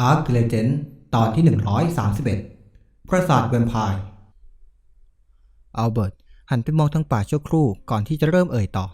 อาร์คเลเจนตอนที่ 131 ปราสาทแวมไพร์อัลเบิร์ตหันไปมองทางป่าชั่วครู่ก่อนที่จะเริ่มเอ่ยต่อ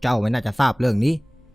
เจ้าไม่น่าจะทราบเรื่องนี้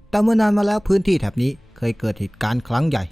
แต่เมื่อนานมาแล้วพื้นที่แถบนี้เคยเกิดเหตุการณ์ครั้งใหญ่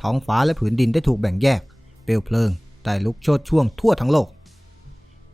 ท้องฟ้าและผืนดินได้ถูกแบ่งแยก เปลวเพลิงได้ลุกโชนช่วงทั่วทั้งโลก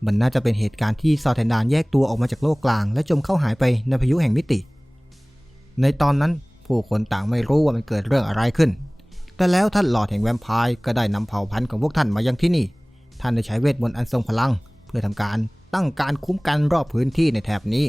มันน่าจะเป็นเหตุการณ์ที่ซาเทนดานแยกตัวออกมาจากโลกกลาง และจมเข้าหายไปในพายุแห่งมิติ ในตอนนั้นผู้คนต่างไม่รู้ว่ามันเกิดเรื่องอะไรขึ้น แต่แล้วท่านหลอดแห่งแวมไพร์ก็ได้นำเผ่าพันธุ์ของพวกท่านมายังที่นี่ ท่านได้ใช้เวทมนต์อันทรงพลัง เพื่อทำการตั้งการคุ้มกันรอบพื้นที่ในแถบนี้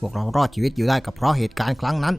พวกเรารอดชีวิตอยู่ได้ก็เพราะเหตุการณ์ครั้งนั้น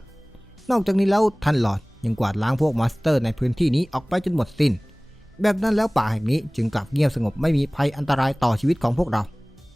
นอกจากนี้แล้วท่านหลอดยังกวาดล้างพวกมาสเตอร์ในพื้นที่นี้ออกไปจนหมดสิ้น แบบนั้นแล้วป่าแห่งนี้จึงกลับเงียบสงบไม่มีภัยอันตรายต่อชีวิตของพวกเรา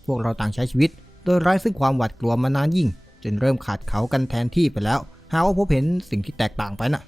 พวกเราต่างใช้ชีวิต โดยไร้ซึ่งความหวาดกลัวมานานยิ่ง จนเริ่มขาดเขากันแทนที่ไปแล้ว หาว่าพบเห็นสิ่งที่แตกต่างไปน่ะ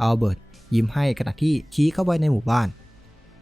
อัลเบิร์ต ยิ้มให้ขณะที่ชี้เข้าไปในหมู่บ้าน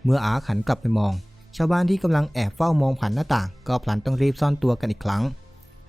เมื่ออาขันกลับไปมอง ชาวบ้านที่กำลังแอบเฝ้ามองผ่านหน้าต่าง ก็พลันต้องรีบซ่อนตัวกันอีกครั้ง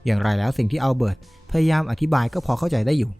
อย่างไรแล้วสิ่งที่อัลเบิร์ตพยายามอธิบายก็พอเข้าใจได้อยู่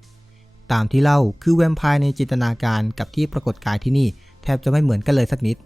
ตามที่เล่าคือแวมไพร์ในจินตนาการกับที่ปรากฏกายที่นี่ แทบจะไม่เหมือนกันเลยสักนิด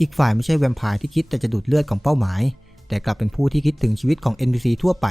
อีกฝ่ายไม่ใช่แวมไพร์ที่คิดแต่จะดูดเลือดของเป้าหมาย แต่กลับเป็นผู้ที่คิดถึงชีวิตของ NPC ทั่วไป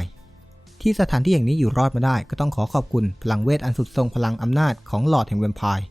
ที่สถานที่อย่างนี้อยู่รอดมาได้ ก็ต้องขอขอบคุณพลังเวทอันสุดทรงพลังอำนาจของหลอดแห่งแวมไพร์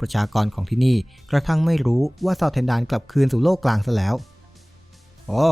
ประชากรของที่นี่กระทั่งไม่รู้ว่าซาเทนดานกลับคืนสู่โลกกลางซะแล้วโอ้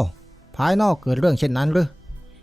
ภายนอกเกิดเรื่องเช่นนั้นหรือ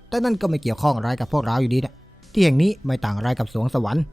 แต่นั่นก็ไม่เกี่ยวข้องอะไรกับพวกเราอยู่ดีนะที่แห่งนี้ไม่ต่างอะไรกับสวงสวรรค์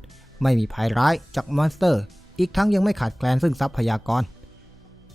ไม่มีภัยร้ายจากมอนสเตอร์ อีกทั้งยังไม่ขาดแคลนซึ่งทรัพยากร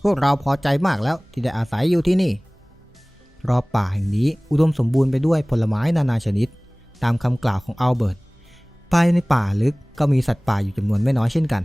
พวกเราพอใจมากแล้วที่ได้อาศัยอยู่ที่นี่ รอบป่าแห่งนี้อุดมสมบูรณ์ไปด้วยผลไม้นานาชนิด ตามคำกล่าวของอัลเบิร์ตภายในป่าลึกก็มีสัตว์ป่าอยู่จำนวนไม่น้อยเช่นกัน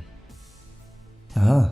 เออ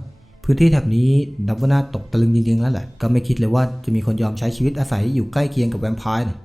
พื้นที่แถบนี้นับว่าน่าตกตะลึงจริงๆแล้วแหละ ก็ไม่คิดเลยว่าจะมีคนยอมใช้ชีวิตอาศัยอยู่ใกล้เคียงกับแวมไพร์นะ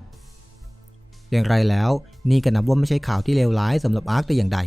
อย่างไรแล้ว นี่ก็นับว่าไม่ใช่ข่าวที่เลวร้ายสำหรับอาร์คแต่อย่างใด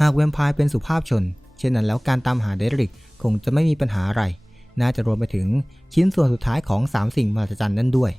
หากแวมไพร์เป็นสุภาพชน เช่นนั้นแล้วการตามหาเดริกคงจะไม่มีปัญหาอะไร น่าจะรวมไปถึงชิ้นส่วนสุดท้ายของสามสิ่งมหัศจรรย์นั่นด้วย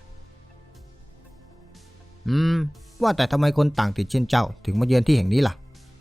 อืม ว่าแต่ทำไมคนต่างติดเช่นเจ้า ถึงมาเยือนที่แห่งนี้ล่ะ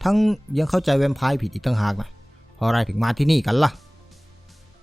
ทั้งยังเข้าใจแวมไพร์ผิดอีกต่างหากนะ เพราะอะไรถึงมาที่นี่กันล่ะ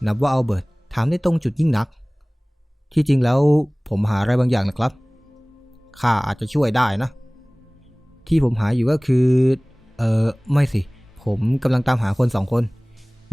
นับว่าอัลเบิร์ตถามได้ตรงจุดยิ่งนัก ที่จริงแล้วผมหาอะไรบางอย่างนะครับ ข้าอาจจะช่วยได้นะ ที่ผมหาอยู่ก็คือ เออไม่สิ ผมกำลังตามหาคนสองคน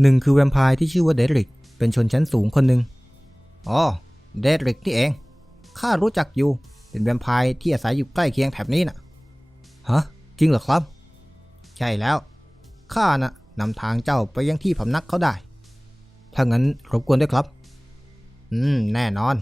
หนึ่งคือแวมไพร์ที่ชื่อว่าเดริก เป็นชนชั้นสูงคนหนึ่งอ๋อ เดริกนี่เอง ข้ารู้จักอยู่ เป็นแวมไพร์ที่อาศัยอยู่ใกล้เคียงแถบนี้น่ะ ฮะ จริงเหรอครับ ใช่แล้ว ข้าน่ะ นำทางเจ้าไปยังที่พำนักเขาได้ ถ้างั้นรบกวนด้วยครับ อืม แน่นอน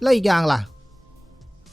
แล้วอีกอย่างล่ะ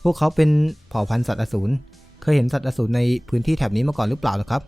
พวกเขาเป็นเผ่าพันธุ์สัตว์อสูร เคยเห็นสัตว์อสูรในพื้นที่แถบนี้มาก่อนหรือเปล่านะครับ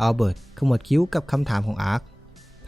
อัลเบิร์ตขมวดคิ้วกับคำถามของอาร์ค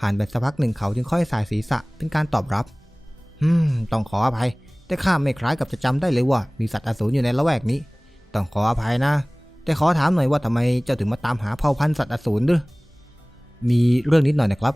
ผ่านไปสักพักหนึ่งเขาจึงค่อยสายศีรษะเป็นการตอบรับ อืม ต้องขออภัย แต่ข้าไม่คล้ายกับจะจำได้เลยว่า มีสัตว์อสูรอยู่ในละแวกนี้ ต้องขออภัยนะแต่ขอถามหน่อยว่าทำไมเจ้าถึงมาตามหาเผ่าพันธุ์สัตว์อสูรด้วย มีเรื่องนิดหน่อยนะครับ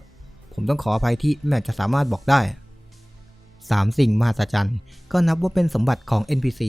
ผมต้องขออภัยที่แม่จะสามารถบอกได้สามสิ่งมหัศจรรย์ ก็นับว่าเป็นสมบัติของ NPC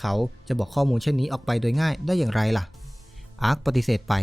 เขาจะบอกข้อมูลเช่นนี้ออกไปโดยง่ายได้อย่างไรล่ะ อาร์คปฏิเสธไป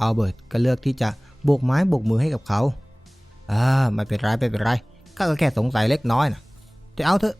อัลเบิร์ตก็เลือกที่จะโบกไม้โบกมือให้กับเขา อ่าไม่เป็นไรไม่เป็นไร ข้าก็แค่สงสัยเล็กน้อยนะแต่เอาเถอะ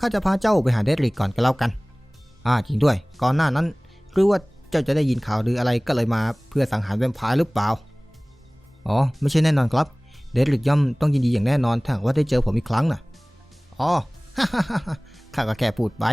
ข้าจะพาเจ้าไปหาเดดริกก่อนก็แล้วกัน อ่าจริงด้วย ก่อนหน้านั้น หรือว่าเจ้าจะได้ยินข่าวหรืออะไรก็เลยมาเพื่อสังหารแวมไพร์หรือเปล่า อ๋อ ไม่ใช่แน่นอนครับ เดดริกย่อมต้องยินดีอย่างแน่นอนถ้าหากว่าได้เจอผมอีกครั้งน่ะอ๋อข้าก็แค่พูดไป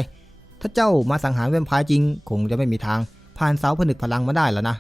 ถ้าเจ้ามาสังหารแวมพร์จริง คงจะไม่มีทาง ผ่านเสาผนึกพลังมาได้แล้วนะ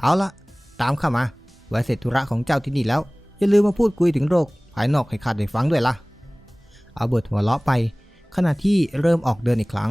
เอาละตามข้ามาไว้เสร็จธุระของเจ้าที่นี่แล้ว อย่าลืมมาพูดคุยถึงโรคภายนอกให้ข้าได้ฟังด้วยล่ะอัลเบิร์ตหัวเราะไป ขณะที่เริ่มออกเดินอีกครั้ง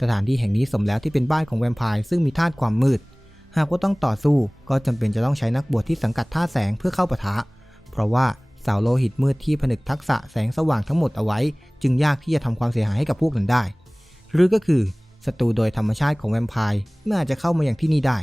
สถานที่แห่งนี้สมแล้วที่เป็นบ้านของแวมไพร์ซึ่งมีธาตุความมืด หากว่าต้องต่อสู้ก็จำเป็นจะต้องใช้นักบวชที่สังกัดท่าแสงเพื่อเข้าปะทะ เพราะว่าเสาโลหิตมืดที่ผนึกทักษะแสงสว่างทั้งหมดเอาไว้ จึงยากที่จะทำความเสียหายให้กับพวกนั้นได้ หรือก็คือศัตรูโดยธรรมชาติของแวมไพร์ไม่อาจจะเข้ามาอย่างที่นี่ได้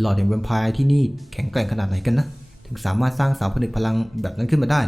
หลอดแห่งแวมไพร์ที่นี่แข็งแกร่งขนาดไหนกันนะ ถึงสามารถสร้างเสาผนึกพลังแบบนั้นขึ้นมาได้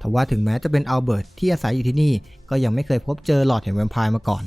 ทว่าถึงแม้จะเป็นอัลเบิร์ตที่อาศัยอยู่ที่นี่ก็ยังไม่เคยพบเจอหลอดแห่งแวมไพร์มาก่อน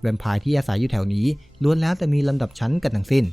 แวมไพร์ที่อาศัยอยู่แถวนี้ล้วนแล้วแต่มีลำดับชั้นกันทั้งสิ้น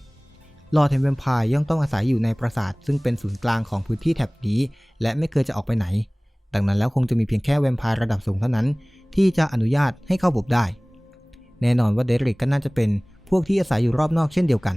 ลอร์ดแห่งแวมไพร์ย่อมต้องอาศัยอยู่ในปราสาทซึ่งเป็นศูนย์กลางของพื้นที่แถบนี้ และไม่เคยจะออกไปไหน ดังนั้นแล้วคงจะมีเพียงแค่แวมไพร์ระดับสูงเท่านั้น ที่จะอนุญาตให้เข้าพบได้ แน่นอนว่าเดริกก็น่าจะเป็นพวกที่อาศัยอยู่รอบนอกเช่นเดียวกัน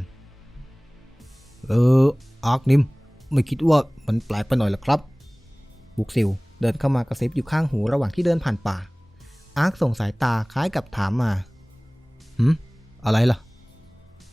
เอออาร์คนิม ไม่คิดว่ามันแปลกไปหน่อยหรอครับบุกซิลเดินเข้ามากระซิบอยู่ข้างหูระหว่างที่เดินผ่านป่าอาร์คส่งสายตาคล้ายกับถามมา หืมอะไรล่ะ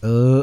เออ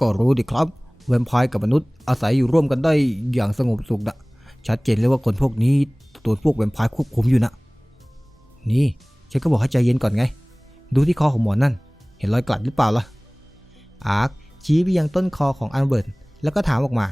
ก็รู้ดิครับ แวมไพร์กับมนุษย์อาศัยอยู่ร่วมกันได้อย่างสงบสุขนะชัดเจนเลยว่าคนพวกนี้ตัวพวกแวมไพร์ควบคุมอยู่นะ นี่ฉันก็บอกให้ใจเย็นก่อนไง ดูที่คอของหมอนนั่น เห็นรอยกลัดหรือเปล่าล่ะ อาร์คชี้ไปยังต้นคอของอัลเบิร์ตแล้วก็ถามออกมา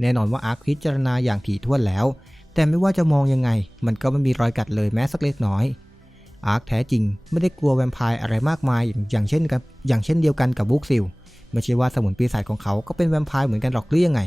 แน่นอนว่าอาร์คพิจารณาอย่างถี่ถ้วนแล้ว แต่ไม่ว่าจะมองยังไง มันก็ไม่มีรอยกัดเลยแม้สักเล็กน้อย อาร์คแท้จริง ไม่ได้กลัวแวมไพร์อะไรมากมายอย่างเช่นกับอย่างเช่นเดียวกันกับบุ๊กซิลไม่ใช่ว่าสมุนปีศาจของเขาก็เป็นแวมไพร์เหมือนกันหรอกหรือยังไง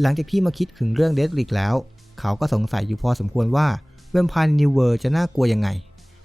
หลังจากที่มาคิดถึงเรื่องเดดริกแล้ว เขาก็สงสัยอยู่พอสมควรว่าแวมไพร์นิวเวอร์จะน่ากลัวยังไง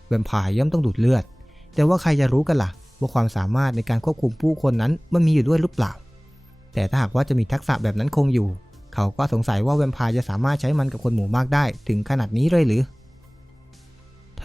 แวมไพร์ย่อมต้องดูดเลือด แต่ว่าใครจะรู้กันล่ะ ว่าความสามารถในการควบคุมผู้คนนั้นมันมีอยู่ด้วยหรือเปล่า แต่ถ้าหากว่าจะมีทักษะแบบนั้นคงอยู่ เขาก็สงสัยว่าแวมไพร์จะสามารถใช้มันกับคนหมู่มากได้ถึงขนาดนี้เลยหรือ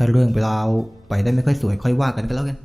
ถ้าเรื่องไปราวไปได้ไม่ค่อยสวยค่อยว่ากันก็แล้วกัน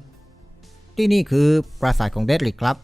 ที่นี่คือปราสาทของเดดริกครับ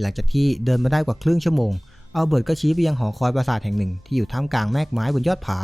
หลังจากที่เดินมาได้กว่าครึ่งชั่วโมงอัลเบิร์ตก็ชี้ไปยังหอคอยปราสาทแห่งหนึ่งที่อยู่ท่ามกลางแมกไม้บนยอดผา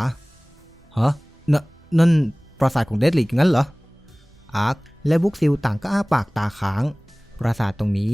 ฮะนนั่นปราสาทของเดดริกงั้นเหรอ อาร์คและบุ๊กซิลต่างก็อ้าปากตาค้าง ปราสาทตรงนี้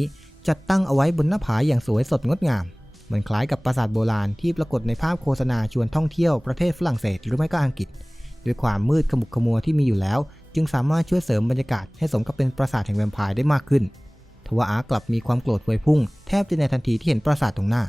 จัดตั้งเอาไว้บนหน้าผาอย่างสวยสดงดงาม มันคล้ายกับปราสาทโบราณที่ปรากฏในภาพโฆษณาชวนท่องเที่ยวประเทศฝรั่งเศสหรือไม่ก็อังกฤษ ด้วยความมืดขมุกขมัวที่มีอยู่แล้ว จึงสามารถช่วยเสริมบรรยากาศให้สมกับเป็นปราสาทแห่งแวมไพร์ได้มากขึ้น ทว่าอาร์คกลับมีความโกรธพวยพุ่ง แทบจะในทันทีที่เห็นปราสาทตรงหน้า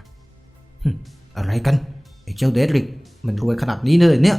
อะไรกันไอ้เจ้าเดดริก มันรวยขนาดนี้เลยเนี่ย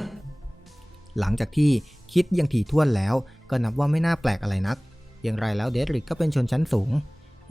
หลังจากที่คิดอยังถี่ถ้วนแล้ว ก็นับว่าไม่น่าแปลกอะไรนัก อย่างไรแล้วเดดริกก็เป็นชนชั้นสูง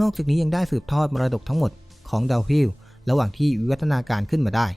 นอกจากนี้ยังได้สืบทอดมรดกทั้งหมดของดาวฮิลระหว่างที่วิวัฒนาการขึ้นมาได้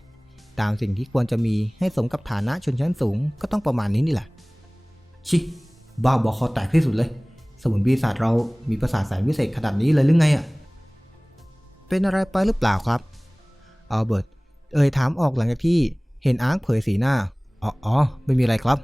ตามสิ่งที่ควรจะมีให้สมกับฐานะชนชั้นสูงก็ต้องประมาณนี้นี่แหละ ชิ บ้าบอคอแตกที่สุดเลย สมุนปีศาจเรามีประสาทแสนวิเศษขนาดนี้เลยหรือไงอะ่ะ เป็นอะไรไปหรือเปล่าครับอัลเบิร์ตเอ่ยถามออกหลังจากที่เห็นอาร์คเผยสีหน้า อ๋ออไม่มีอะไรครับ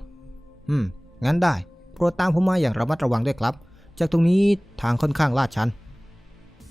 อืม งั้นได้ โปรดตามผมมาอย่างระมัดระวังด้วยครับ จากตรงนี้ทางค่อนข้างลาดชัน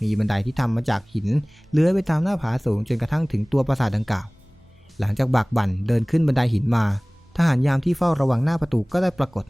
มีบันไดที่ทำมาจากหิน เลื้อยไปตามหน้าผาสูงจนกระทั่งถึงตัวปราสาทดังกล่าว หลังจากบากบั่นเดินขึ้นบันไดหินมา ทหารยามที่เฝ้าระวังหน้าประตูก็ได้ปรากฏ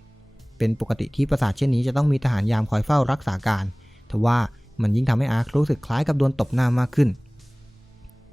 เป็นปกติที่ปราสาทเช่นนี้จะต้องมีทหารยามคอยเฝ้ารักษาการ ทว่ามันยิ่งทำให้อาร์ครู้สึกคล้ายกับโดนตบหน้ามากขึ้น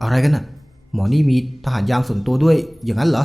อะไรกันน่ะ หมอนี่มีทหารยามส่วนตัวด้วยอย่างนั้นเหรอ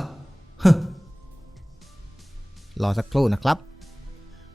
รอสักครู่นะครับ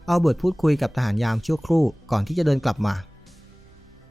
เอาเบิร์ตพูดคุยกับทหารยามชั่วครู่ก่อนที่จะเดินกลับมา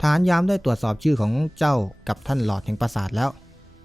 ทหารยามได้ตรวจสอบชื่อของเจ้ากับท่านหลอดแห่งปราสาทแล้ว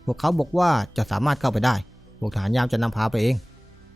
พวกเขาบอกว่าจะสามารถเข้าไปได้ พวกทหารยามจะนำพาไปเอง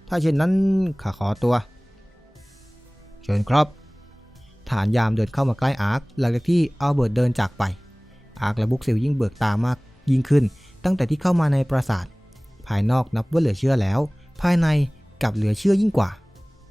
ถ้าเช่นนั้นข้าขอตัว เชิญครับทหารยามเดินเข้ามาใกล้อาร์คหลังจากที่อัลเบิร์ตเดินจากไป อาร์คและบุกซิลยิ่งเบิกตามากยิ่งขึ้น ตั้งแต่ที่เข้ามาในปราสาท ภายนอกนับว่าเหลือเชื่อแล้ว ภายในกลับเหลือเชื่อยิ่งกว่า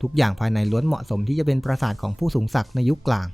ทุกอย่างภายในล้วนเหมาะสมที่จะเป็นปราสาทของผู้สูงศักดิ์ในยุคกลาง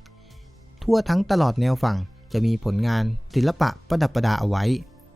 ทั่วทั้งตลอดแนวฝั่งจะมีผลงานศิลปะประดับประดาเอาไว้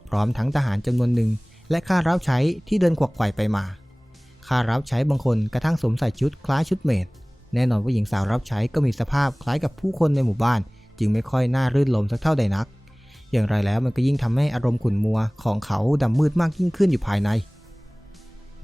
พร้อมทั้งทหารจำนวนหนึ่ง และข้ารับใช้ที่เดินขวักไขว่ไปมาข้ารับใช้บางคนกระทั่งสวมใส่ชุดคล้ายชุดเมดแน่นอนว่าหญิงสาวรับใช้ก็มีสภาพคล้ายกับผู้คนในหมู่บ้าน จึงไม่ค่อยน่ารื่นรมสักเท่าใดนัก อย่างไรแล้วมันก็ยิ่งทำให้อารมณ์ขุ่นมัวของเขาดำมืดมากยิ่งขึ้นอยู่ภายใน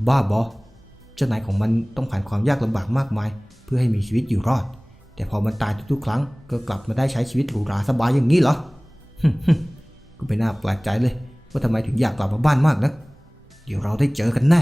บ้าบอเจ้านายของมันต้องผ่านความยากลำบากมากมาย เพื่อให้มีชีวิตอยู่รอด แต่พอมันตายทุกๆครั้งก็กลับมาได้ใช้ชีวิตหรูหราสบายอย่างนี้เหรอก็ไม่น่าแปลกใจเลย ว่าทำไมถึงอยากกลับมาบ้านมากนะเดี๋ยวเราได้เจอกันแน่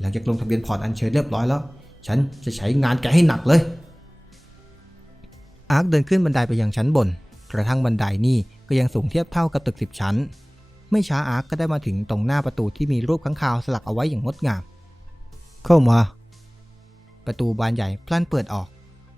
หลังจากลงทะเบียนพอร์ตอันเชิญเรียบร้อยแล้ว ฉันจะใช้งานแกให้หนักเลย อาร์คเดินขึ้นบันไดไปยังชั้นบน กระทั่งบันไดนี่ก็ยังสูงเทียบเท่ากับตึกสิบชั้น ไม่ช้าอาร์คก็ได้มาถึงตรงหน้าประตูที่มีรูปข้างคาวสลักเอาไว้อย่างงดงาม เข้ามา ประตูบานใหญ่พลันเปิดออก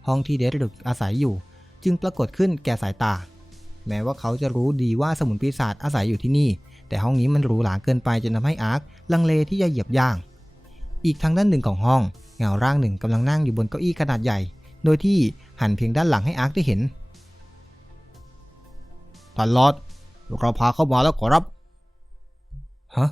ห้องที่เดริกอาศัยอยู่ จึงปรากฏขึ้นแก่สายตา แม้ว่าเขาจะรู้ดีว่าสมุนปีศาจอาศัยอยู่ที่นี่ แต่ห้องนี้มันหรูหราเกินไปจนทำให้อาร์คลังเลที่จะเหยียบย่าง อีกทางด้านหนึ่งของห้อง เงาร่างหนึ่งกำลังนั่งอยู่บนเก้าอี้ขนาดใหญ่ โดยที่หันเพียงด้านหลังให้อาร์คได้เห็นตลอดเราพาเข้ามาแล้วขอรับ ฮะ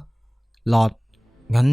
หลอด งั้น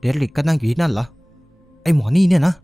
เดริกก็นั่งอยู่ที่นั่นเหรอ ไอหมอนี่เนี่ยนะ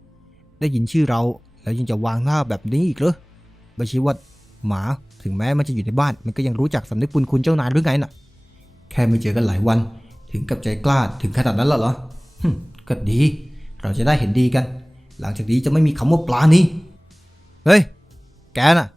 ได้ยินชื่อเราแล้วยังจะวางหน้าแบบนี้อีกเหรอไม่ใช่ว่าหมาถึงแม้มันจะอยู่ในบ้าน มันก็ยังรู้จักสำนึกบุญคุณเจ้านายหรือไงน่ะ แค่ไม่เจอกันหลายวัน ถึงกับใจกล้าถึงขนาดนั้นแล้วเหรอก็ดี เราจะได้เห็นดีกัน หลังจากนี้จะไม่มีคำว่าปลานี้ เฮ้ย แกน่ะ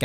แก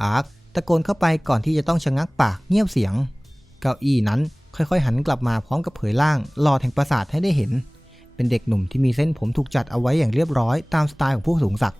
อาร์คตะโกนเข้าไปก่อนที่จะต้องชะงักปากเงียบเสียง เก้าอี้นั้นค่อยๆ หันกลับมาพร้อมกับเผยร่างหลอดแห่งปราสาทให้ได้เห็น เป็นเด็กหนุ่มที่มีเส้นผมถูกจัดเอาไว้อย่างเรียบร้อยตามสไตล์ของผู้สูงศักดิ์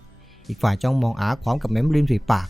อีกฝ่ายจ้องมองอาร์คพร้อมกับเม้มริมฝีปาก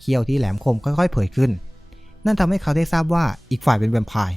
เขี้ยวที่แหลมคมค่อย ๆ เผยขึ้น นั่นทำให้เขาได้ทราบว่าอีกฝ่ายเป็นแวมไพร์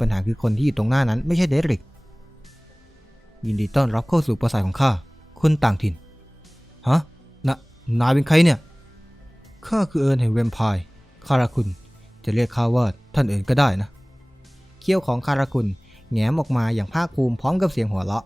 ปัญหาคือคนที่อยู่ตรงหน้านั้นไม่ใช่เดริก ยินดีต้อนรับเข้าสู่ปราสาทของข้าคนต่างถิ่น ฮะนะนายเป็นใครเนี่ย ข้าคือเอิญแห่งแวมไพร์คาราคุณ จะเรียกข้าว่าท่านเอิญก็ได้นะ เขี้ยวของคาราคุณแง้มออกมาอย่างภาคภูมิพร้อมกับเสียงหัวเราะ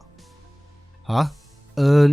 ฮะ เอิญ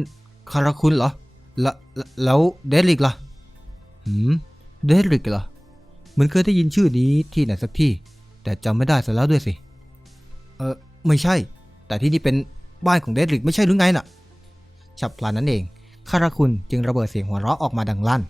คาราคุณเหรอละละแล้วเดริกล่ะ หืม เดริกเหรอ เหมือนเคยได้ยินชื่อนี้ที่ไหนสักที่ แต่จำไม่ได้ซะแล้วด้วยสิ เออไม่ใช่ แต่ที่นี่เป็นบ้านของเดริกไม่ใช่หรือไงน่ะ ฉับพลันนั้นเองคาราคุณจึงระเบิดเสียงหัวเราะออกมาดังลั่น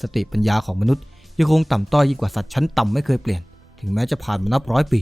สติปัญญาของมนุษย์ยังคงต่ำต้อยยิ่งกว่าสัตว์ชั้นต่ำไม่เคยเปลี่ยน ถึงแม้จะผ่านมานับร้อยปี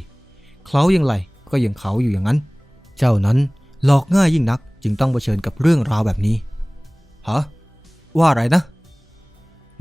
เขาอยังไรก็ยังเขาอยู่อย่างนั้น เจ้านั้นหลอกง่ายยิ่งนัก จึงต้องเผชิญกับเรื่องราวแบบนี้ ฮะ ว่าอะไรนะ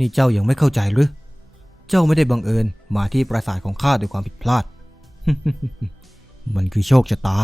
นี่เจ้ายังไม่เข้าใจหรือ เจ้าไม่ได้บังเอิญมาที่ปราสาทของข้าด้วยความผิดพลาด มันคือโชคชะตา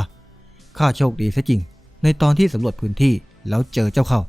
ข้าโชคดีซะจริง ในตอนที่สำรวจพื้นที่แล้วเจอเจ้าเข้า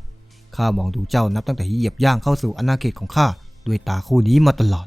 ข้ามองดูเจ้านับตั้งแต่ที่เหยียบย่างเข้าสู่อาณาเขตของข้าด้วยตาคู่นี้มาตลอด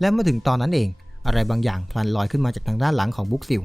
และเมื่อถึงตอนนั้นเอง อะไรบางอย่างพลันลอยขึ้นมาจากทางด้านหลังของบุ๊กซิล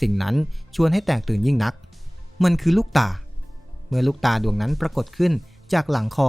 สิ่งนั้นชวนให้แตกตื่นยิ่งนัก มันคือลูกตา เมื่อลูกตาดวงนั้นปรากฏขึ้นจากหลังคอ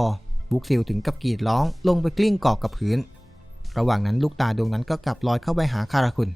บุ๊กซิลถึงกับกรีดร้องลงไปกลิ้งกอกกับพื้น ระหว่างนั้นลูกตาดวงนั้นก็กลับลอยเข้าไปหาคาราคุณ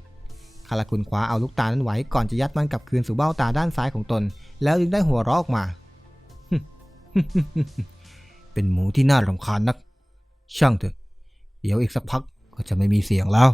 คาราคุณคว้าเอาลูกตานั้นไว้ก่อนจะยัดมันกลับคืนสู่เบ้าตาด้านซ้ายของตน แล้วจึงได้หัวเราะออกมา เป็นหมูที่น่ารำคาญนัก ช่างเถอะ เดี๋ยวอีกสักพักก็จะไม่มีเสียงแล้ว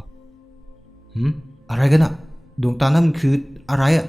หืมอะไรกันอะดวงตานั่นมันคืออะไรอะ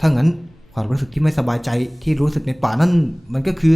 ถ้างั้นความรู้สึกที่ไม่สบายใจที่รู้สึกในป่านั่นมันก็คือ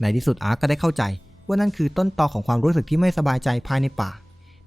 ในที่สุดอาร์คก็ได้เข้าใจ ว่านั่นคือต้นตอของความรู้สึกที่ไม่สบายใจภายในป่า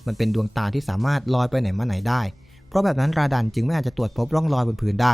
มันเป็นดวงตาที่สามารถลอยไปไหนมาไหนได้ เพราะแบบนั้นราดันจึงไม่อาจจะตรวจพบร่องรอยบนพื้นได้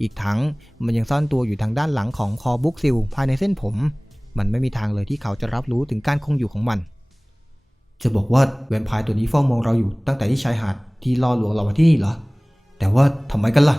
อีกทั้งมันยังซ่อนตัวอยู่ทางด้านหลังของคอบุ๊กซิลภายในเส้นผม มันไม่มีทางเลยที่เขาจะรับรู้ถึงการคงอยู่ของมัน จะบอกว่าแวมไพร์ตัวนี้เฝ้ามองเราอยู่ตั้งแต่ที่ชายหาดที่ล่อลวงเรามาที่นี่เหรอ แต่ว่าทำไมกันล่ะ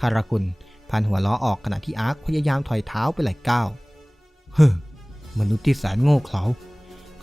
คารากุลพันหัวล้อออกขณะที่อาร์คพยายามถอยเท้าไปหลายก้าว เฮ้อมนุษย์ที่แสนโง่เขลา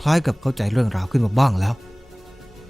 คล้ายกับเข้าใจเรื่องราวขึ้นมาบ้างแล้ว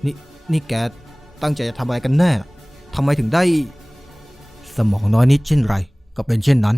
นี่นี่แกตั้งใจจะทำอะไรกันแน่ทำไมถึงได้ สมองน้อยนิดเช่นไร ก็เป็นเช่นนั้น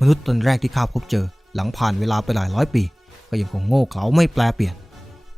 มนุษย์ตนแรกที่ข้าพบเจอ หลังผ่านเวลาไปหลายร้อยปี ก็ยังคงโง่เขลาไม่แปลเปลี่ยน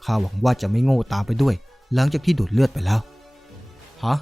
ข้าหวังว่าจะไม่โง่ตามไปด้วย หลังจากที่ดูดเลือดไปแล้วฮะ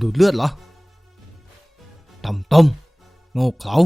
ดูดเลือดเหรอต่ำต้ม โง่เขลา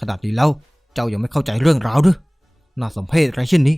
ขนาดนี้แล้วเจ้ายังไม่เข้าใจเรื่องราวหรือ น่าสมเพชอะไรเช่นนี้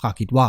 ข้าคิดว่า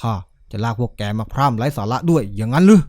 ข้าจะลากพวกแกมาพร่ำไร้สาระด้วยอย่างนั้นหรือ